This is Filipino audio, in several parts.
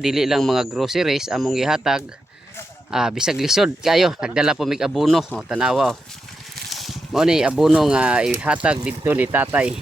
Dili lang mga groceries among gihatag. Ah, bisag lisod kayo, nagdala po mig abono. O tanawa. oh. Mao ni abono nga ihatag dito ni tatay.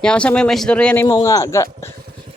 Nya unsa may maistorya nimo nga ga,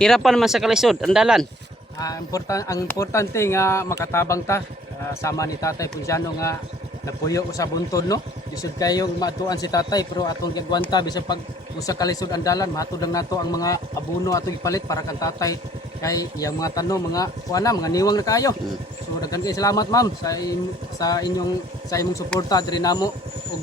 hirapan man sa kalisod, andalan. Ah, important, ang importante nga makatabang ta Ah, sama ni Tatay Punciano nga napuyo ko sa buntod no. Isod kayong matuan si Tatay pero atong gagwanta bisan pag usa ka lisod andalan mahatod lang nato ang mga abuno atong ipalit para kan Tatay kay iyang mga tanong mga kuana mga niwang na kayo. Mm. So daghan kay salamat ma'am sa im- sa inyong sa imong suporta diri namo ug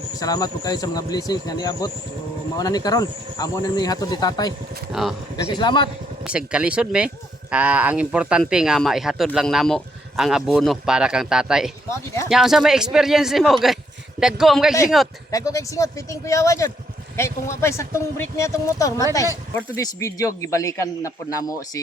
salamat po kayo sa mga blessings nga niabot. So mao na ni karon amo na ni hatod ni Tatay. Oh. Daghan kay salamat. Bisag kalisod me, ah, ang importante nga maihatod lang namo ang abono para kang tatay. Niya. Nya unsa may experience nimo kay dagko mo kay singot. Dagko kay singot piting kuyawa jud. Kay kung wapay saktong break niya tong motor, matay. For today's video, gibalikan na po namo si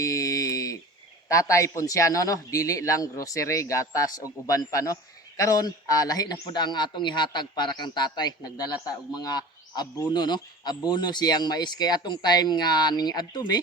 Tatay Ponciano no, dili lang grocery, gatas ug uban pa no. Karon ah, lahi na pud ang atong ihatag para kang tatay. Nagdala ta og mga abono no. Abono siyang mais kay atong time nga ning adto mi,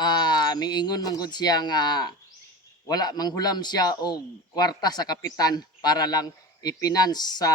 ah miingon man gud siya nga wala manghulam siya og kwarta sa kapitan para lang ipinans sa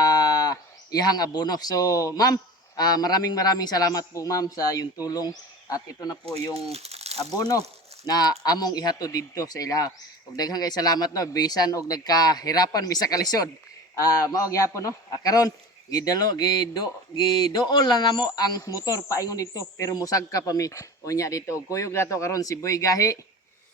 ihang abono. So, ma'am, Ah, maraming maraming salamat po ma'am sa yung tulong at ito na po yung abono na among ihato dito sa ila. Ug daghang kay salamat no bisan og nagkahirapan mi sa kalisod. Ah mao gyapon no. Ah, karon gidalo gido gidool lang namo ang motor paingon dito pero musag ka pa mi unya dito. Ug Kuyog nato karon si Boy Gahi,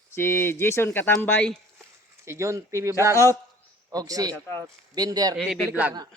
si Jason Katambay, si John TV Vlog og si Binder Eh, TV Vlog.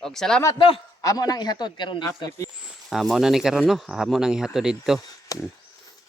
Og salamat no. Amo nang ihatod karon dito. Amo na ni karon no. Amo nang ihatod dito. Hmm.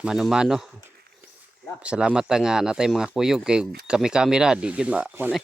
Mano-mano. Salamat ta nga natay mga kuyog kay kami kamera di gid ma kuan eh.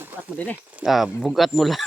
Bukat mo din eh. Ah, bugat mo lang.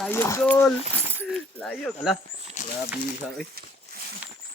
Layog dol. Layog. Ala, grabe siya eh.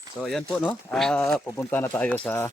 So yan po no. Ah, pupunta na tayo sa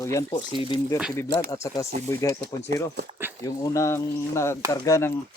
So yan po si Binder TV Vlog at saka si Boy Guy 2.0. Yung unang nagkarga ng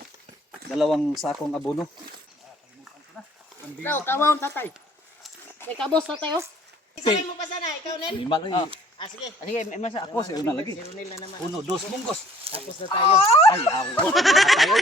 dalawang sakong abono. Ikaw, kamahon tatay. Kay kabos tatay oh. Isakay mo pa sana, ikaw nen. Lima lang. Oh. Ah, sige. Ah, Sige, may masa Ako si una lagi. Nil na naman. Uno, dos, munggos. Tapos na tayo. Ay, awo. Tayo.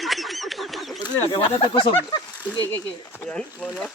Pwede na, kaya wala tayo kusog. Sige, sige, sige. Pwede na,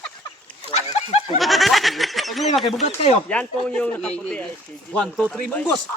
kaya bugat kayo. Yan po yung Sige, sige, sige. One, two, three, munggos.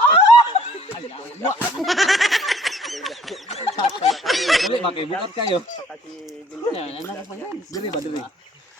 Ay, awo. Dali, makibugat kayo. Yan, ano pa yan? Dali ba, dali.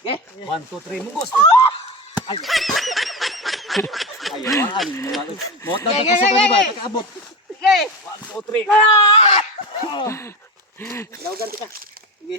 Okay. One, two, three, munggos. Ay. Ay, awaan. Mot na Ge, sa ge, kusog ge, ba? ge. Pagkaabot. Sige. One, two, three. Daw ganti ka. Sige.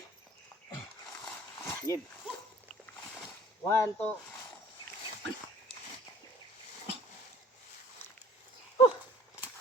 Sige. One, two.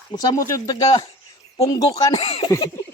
Musa mo yung taga punggokan.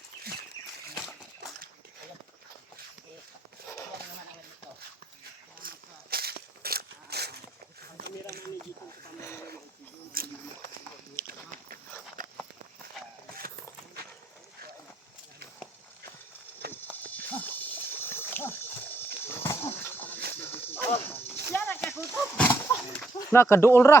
Nakaduol ra.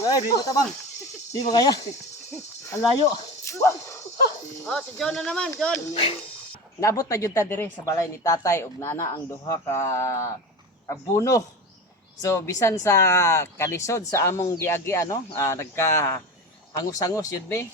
Ay, di ko tabang. Di ba kaya? Ang layo. Oh, si John na naman, John. Nabot na jud ta dire sa balay ni tatay ug nana ang duha ka abuno. So bisan sa kalisod sa among giagi ano, ah, nagka hangos-hangos yun be.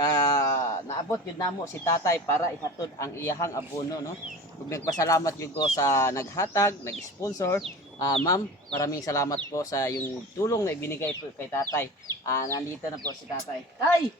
Ah, naabot yun namo si tatay para ihatod ang iyahang abono no. Ug nagpasalamat yun ko sa naghatag, nag-sponsor. Ah, ma'am, maraming salamat po sa yung tulong na ibinigay po kay tatay. Ah, nandito na po si tatay. Tay!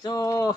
So,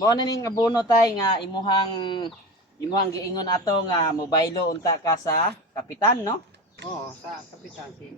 Mao na ning abono tay nga imuhang imuhang giingon ato nga mobaylo unta ka sa kapitan no. Oo, sa kapitan si.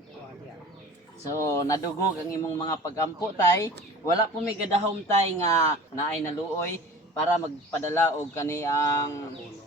So nadugog ang imong mga pagampo tay. Wala po may gadahom tay nga naay naluoy para magpadala og kani ang abono.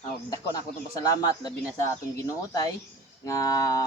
Oh, dako na ako tong pasalamat labi na sa atong Ginoo tay nga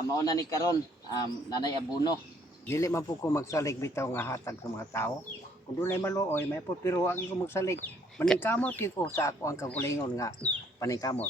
mauna ni karon um, nanay abono. Dili man po ko magsalig bitaw nga hatag sa mga tao. kung doon ay maluoy, may po pero ang ko magsalig. Maningkamot ko sa ako ang kagulingon nga paningkamot.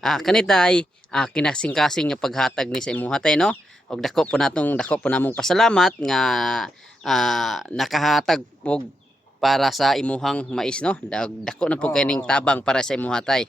Ah, kanitay, ah, kinasing-kasing nga paghatag ni sa imuha tay no. Og dako po natong dako po namong pasalamat nga ah, nakahatag og para sa imuhang mais no. Dako na po Oo. kining tabang para sa imuha tay.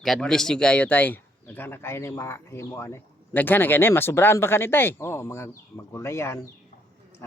God bless you gayo tay. Nagana kayo ni mahimuan eh. Daghan na gani masubraan ba kanitay? Oh, mga magulayan.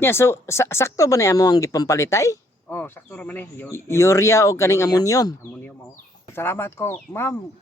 Yeah, so sa- sakto ba ni amo ang gipampalitay? Oh, sakto naman eh. Yu- Urea o kaning ammonium. Ammonium mo. Salamat ko, ma'am.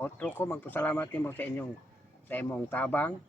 Otro ko magpasalamat nimo sa inyong sa imong tabang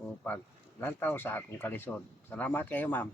o pag lantaw sa akong kalisod. Salamat kayo, ma'am.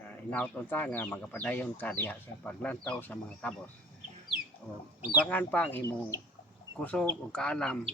Uh, inauton ta nga magapadayon ka diha sa paglantaw sa mga kabos. O dugangan pa ang imong kusog o kaalam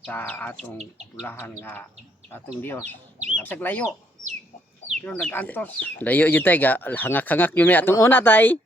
sa atong pulahan nga atong Dios. Sa layo. Pero nag-antos. Layo jud tay ga hangak-hangak yun atong una tay.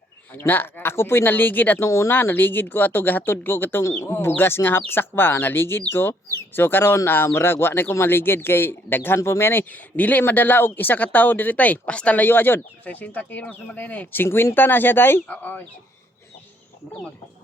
Na ako po'y naligid atong una, naligid ko ato gahatod ko katong bugas nga hapsak ba, naligid ko. So karon ah, murag wa na ko maligid kay daghan po mi ni. Dili madala og isa ka tawo diri tay. Basta layo ajod. 60 kilos naman din eh. 50 na siya tay. Oo.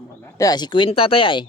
Muna. Ya, 50 tay ay.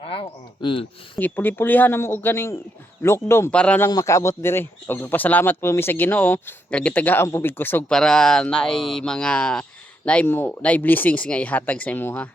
Ah, oo. Mm. Gipuli-pulihan na mo og kaning lokdom para lang makaabot dire. Og nagpasalamat po mi sa Ginoo, nagitagaan po mig kusog para naay mga naay mo naay blessings nga ihatag sa imuha.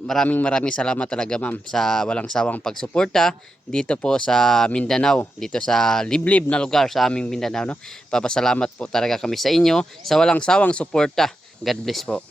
Maraming maraming salamat talaga ma'am sa walang sawang pagsuporta dito po sa Mindanao, dito sa liblib na lugar sa aming Mindanao no. Papasalamat po talaga kami sa inyo sa walang sawang suporta. God bless po.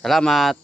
Salamat.